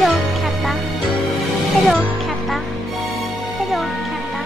Hello, Kappa. Hello, Kappa. Hello, Kappa.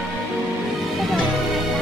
Hello, Kappa.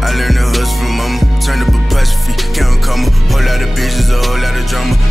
I learned the hoods from mama, turned up apostrophe, count comma, whole lot of bitches, a whole lot of drama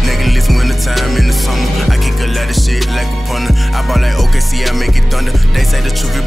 time in the summer. I kick a lot of shit like a punter. I ball like OKC, I make it thunder. They say the truth,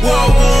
Whoa. War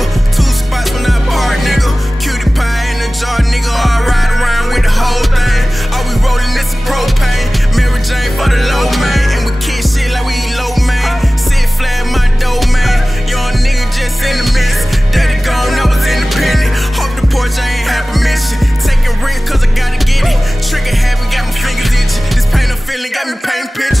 Let me paint pictures.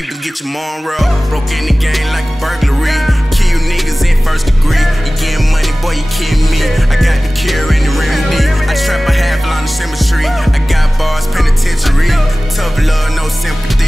people get your monroe. Broke in the game like a burglary. Kill niggas in first degree. You getting money, boy, you kidding me. I got the cure and the remedy. I trap a half line of symmetry. I got bars, penitentiary. Tough love, no sympathy.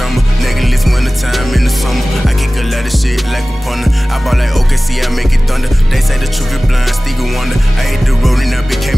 drummer. Negative winter time in the summer. I kick a lot of shit like a punter. I ball like OKC, I make it thunder. They say the truth is blind, Stevie Wonder. I hit the road and I became.